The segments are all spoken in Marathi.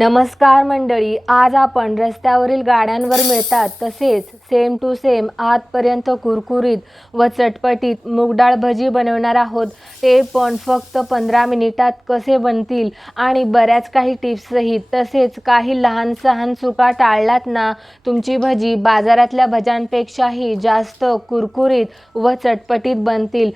नमस्कार मंडळी आज आपण रस्त्यावरील गाड्यांवर मिळतात तसेच सेम टू सेम आजपर्यंत कुरकुरीत व चटपटीत मूगडाळ भजी बनवणार आहोत. ते पण फक्त पंधरा मिनिटात कसे बनतील आणि बऱ्याच काही टिप्ससहित तसेच काही लहान सहान चुका टाळलात ना तुमची भजी बाजारातल्या भज्यांपेक्षाही जास्त कुरकुरीत व चटपटीत बनतील.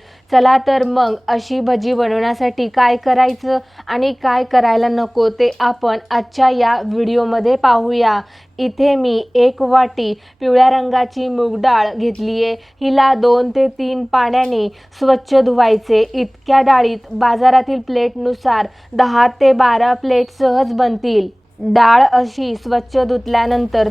चला तर मग अशी भजी बनवण्यासाठी काय करायचं आणि काय करायला नको ते आपण आजच्या या व्हिडिओमध्ये पाहूया. इथे मी एक वाटी पिवळ्या रंगाची मूग डाळ घेतली आहे हिला दोन ते तीन पाण्याने स्वच्छ धुवायचे. इतक्या डाळीत बाजारातील प्लेटनुसार दहा ते बारा प्लेट सहज बनतील. डाळ अशी स्वच्छ धुतल्यानंतर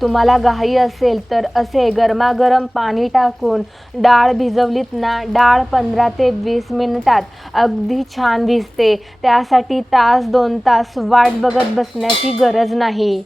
तुम्हाला घाई असेल तर असे गरमागरम पाणी टाकून डाळ भिजवलीत ना डाळ पंधरा ते वीस मिनिटात अगदी छान भिजते. त्यासाठी तास दोन तास वाट बघत बसण्याची गरज नाही.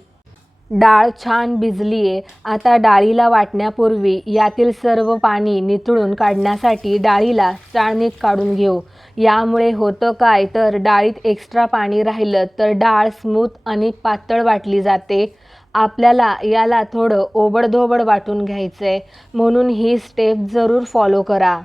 डाळ छान भिजली आहे आता डाळीला वाटण्यापूर्वी यातील सर्व पाणी नितळून काढण्यासाठी डाळीला चाळणीत काढून घेऊ. यामुळे होतं काय? तर डाळीत एक्स्ट्रा पाणी राहिलं तर डाळ स्मूथ आणि पातळ वाटली जाते. आपल्याला याला थोडं ओबडधोबड वाटून घ्यायचं आहे म्हणून ही स्टेप जरूर फॉलो करा.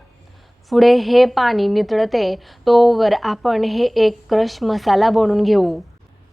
पुढे हे पाणी नितळते तोवर आपण हे एक क्रश मसाला बनवून घेऊ.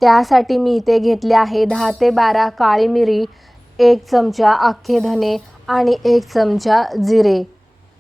त्यासाठी मी इथे घेतले आहे दहा ते बारा काळी मिरी एक चमचा अख्खे धने आणि एक चमचा जिरे.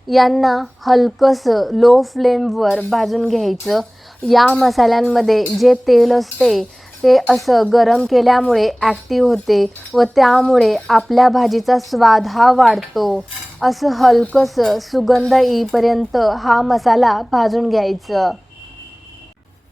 यांना हलकंसं लो फ्लेमवर भाजून घ्यायचं. या मसाल्यांमध्ये जे तेल असते ते असं गरम केल्यामुळे ॲक्टिव्ह होते व त्यामुळे आपल्या भाजीचा स्वाद हा वाढतो. असं हलकंसं सुगंध येईपर्यंत हा मसाला भाजून घ्यायचं.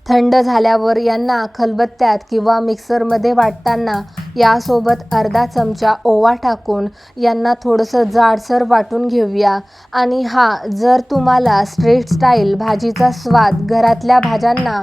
थंड झाल्यावर यांना खलबत्त्यात किंवा मिक्सरमध्ये वाटताना यासोबत अर्धा चमचा ओवा टाकून यांना थोडंसं जाडसर वाटून घेऊया. आणि हा जर तुम्हाला स्ट्रीट स्टाईल भाजीचा स्वाद घरातल्या भाज्यांना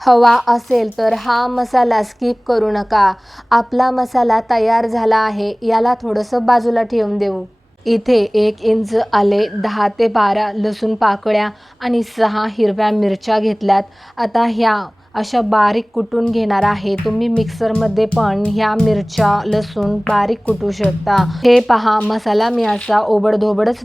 हवा असेल तर हा मसाला स्किप करू नका. आपला मसाला तयार झाला आहे याला थोडंसं बाजूला ठेवून देऊ. इथे एक इंच आले दहा ते बारा लसूण पाकळ्या आणि सहा हिरव्या मिरच्या घेतल्यात. आता ह्या अशा बारीक कुटून घेणार आहे. तुम्ही मिक्सरमध्ये पण ह्या मिरच्या लसूण बारीक कुटू शकता. हे पहा मसाला मी असा ओबडधोबडच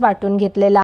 वाटून घेतलेला.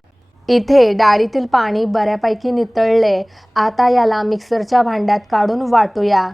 इथे डाळीतील पाणी बऱ्यापैकी नितळले. आता याला मिक्सरच्या भांड्यात काढून वाटूया.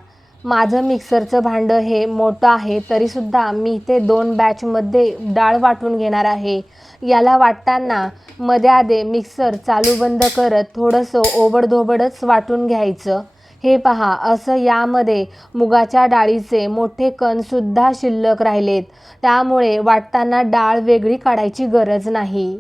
माझं मिक्सरचं भांडं हे मोठं आहे तरीसुद्धा मी ते दोन बॅचमध्ये डाळ वाटून घेणार आहे. याला वाटताना मध्ये आधे मिक्सर चालू बंद करत थोडंसं ओबडधोबडच वाटून घ्यायचं. हे पहा असं यामध्ये मुगाच्या डाळीचे मोठे कणसुद्धा शिल्लक राहिलेत. त्यामुळे वाटताना डाळ वेगळी काढायची गरज नाही.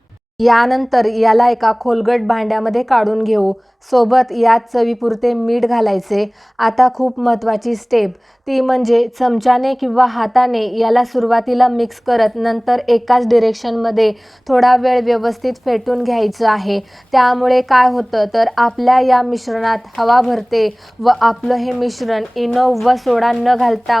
यानंतर याला एका खोलगट भांड्यामध्ये काढून घेऊ. सोबत यात चवीपुरते मीठ घालायचे. आता खूप महत्त्वाची स्टेप ती म्हणजे चमच्याने किंवा हाताने याला सुरुवातीला मिक्स करत नंतर एकाच डिरेक्शनमध्ये थोडा वेळ व्यवस्थित फेटून घ्यायचं आहे. त्यामुळे काय होतं तर आपल्या या मिश्रणात हवा भरते व आपलं हे मिश्रण इनो व सोडा न घालता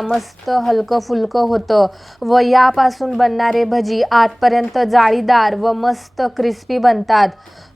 मस्त हलकं फुलकं होतं. व यापासून बनणारे भजी आतपर्यंत जाळीदार व मस्त क्रिस्पी बनतात.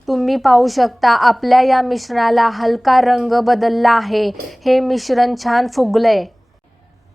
तुम्ही पाहू शकता आपल्या या मिश्रणाला हलका रंग बदलला आहे. हे मिश्रण छान फुगलंय.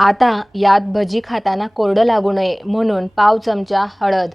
आता यात भजी खाताना कोरडं लागू नये म्हणून पाव चमचा हळद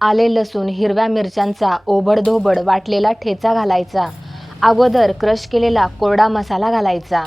आले लसूण हिरव्या मिरच्यांचा ओबडधोबड वाटलेला ठेचा घालायचा. अगोदर क्रश केलेला कोरडा मसाला घालायचा.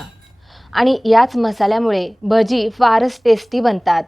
आणि याच मसाल्यामुळे भजी फारच टेस्टी बनतात.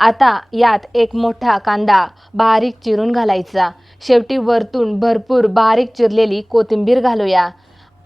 आता यात एक मोठा कांदा बारीक चिरून घालायचा. शेवटी वरतून भरपूर बारीक चिरलेली कोथिंबीर घालूया.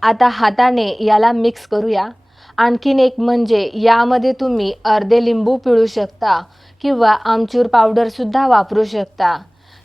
आता हाताने याला मिक्स करूया. आणखीन एक म्हणजे यामध्ये तुम्ही अर्धे लिंबू पिळू शकता किंवा आमचूर पावडरसुद्धा वापरू शकता.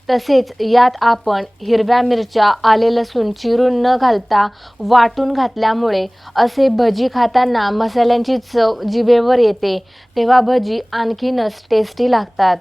तसेच यात आपण हिरव्या मिरच्या आले लसूण चिरून न घालता वाटून घातल्यामुळे असे भजी खाताना मसाल्यांची चव जिभेवर येते. तेव्हा भजी आणखीनच टेस्टी लागतात.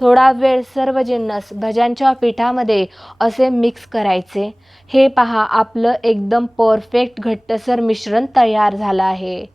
थोडा वेळ सर्व जिन्नस भज्यांच्या पिठामध्ये असे मिक्स करायचे. हे पहा आपलं एकदम परफेक्ट घट्टसर मिश्रण तयार झालं आहे.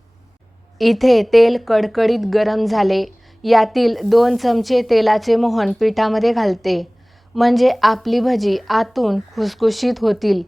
इथे तेल कडकडीत गरम झाले. यातील दोन चमचे तेलाचे मोहन पिठामध्ये घालते. म्हणजे आपली भजी आतून खुसखुशीत होतील.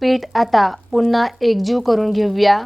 पीठ आता पुन्हा एकजीव करून घेऊया.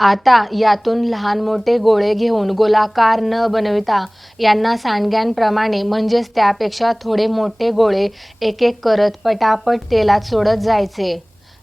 आता यातून लहान मोठे गोळे घेऊन गोलाकार न बनविता यांना सांडग्यांप्रमाणे म्हणजेच त्यापेक्षा थोडे मोठे गोळे एक एक करत पटापट तेलात सोडत जायचे.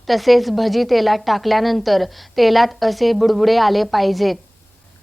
तसेच भजी तेलात टाकल्यानंतर तेलात असे बुडबुडे आले पाहिजेत.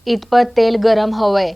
इतपत तेल गरम हवंय.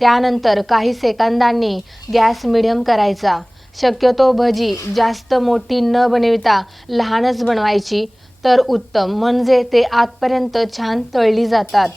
त्यानंतर काही सेकंदांनी गॅस मिडियम करायचा. शक्यतो भजी जास्त मोठी न बनविता लहानच बनवायची. तर उत्तम. म्हणजे ते आतपर्यंत छान तळली जातात.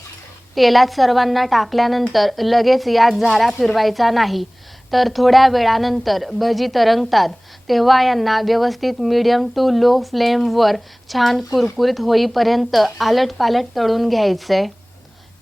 तेलात सर्वांना टाकल्यानंतर लगेच यात झारा फिरवायचा नाही. तर थोड्या वेळानंतर भजी तरंगतात. तेव्हा यांना व्यवस्थित मीडियम टू लो फ्लेमवर छान कुरकुरीत होईपर्यंत आलटपालट तळून घ्यायचे.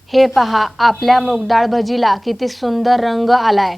हे पहा आपल्या मूगडाळ भजीला किती सुंदर रंग आलाय.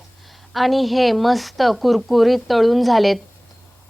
आणि हे मस्त कुरकुरीत तळून झालेत.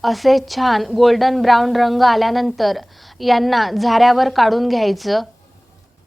असे छान गोल्डन ब्राऊन रंग आल्यानंतर यांना झाऱ्यावर काढून घ्यायचं.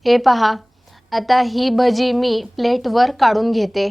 हे पहा. आता ही भजी मी प्लेटवर काढून घेते.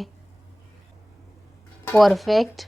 परफेक्ट.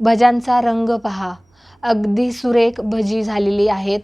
भज्यांचा रंग पहा. अगदी सुरेख भजी झालेली आहेत.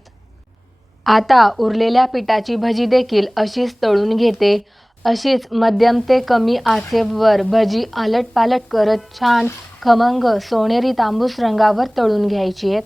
आता उरलेल्या पिठाची भजी देखील अशीच तळून घेते. अशीच मध्यम ते कमी आचेवर भजी आलटपालट करत छान खमंग सोनेरी तांबूस रंगावर तळून घ्यायची आहेत.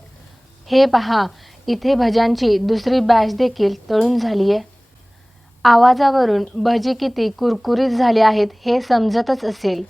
हे पहा इथे भज्यांची दुसरी बॅच देखील तळून झाली आहे आवाजावरून भजी किती कुरकुरीत झाली आहेत हे समजतच असेल.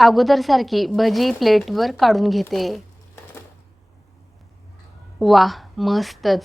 अगोदरसारखी भजी प्लेटवर काढून घेते. वा मस्तच.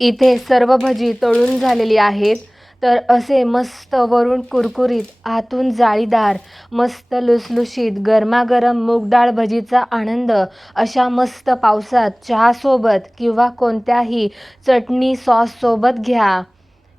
इथे सर्व भजी तळून झालेली आहेत. तर असे मस्त वरून कुरकुरीत आतून जाळीदार मस्त लुसलुशीत गरमागरम मूग डाळ भजीचा आनंद अशा मस्त पावसात चहासोबत किंवा कोणत्याही चटणी सॉससोबत घ्या.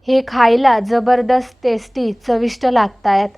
हे खायला जबरदस्त टेस्टी चविष्ट लागतायत.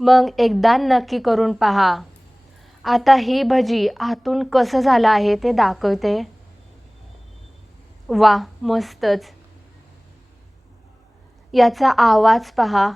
मग एकदा नक्की करून पहा. आता ही भजी आतून कसं झालं आहे ते दाखवते. वा मस्तच. याचा आवाज पहा.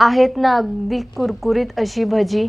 आहेत ना अगदी कुरकुरीत अशी भजी.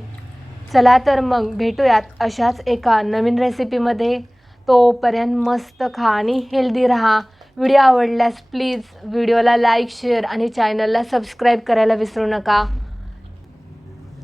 चला तर मग भेटूयात अशाच एका नवीन रेसिपीमध्ये. तोपर्यंत मस्त खा आणि हेल्दी राहा. व्हिडिओ आवडल्यास प्लीज व्हिडिओला लाईक शेअर आणि चॅनलला सबस्क्राईब करायला विसरू नका.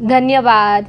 धन्यवाद.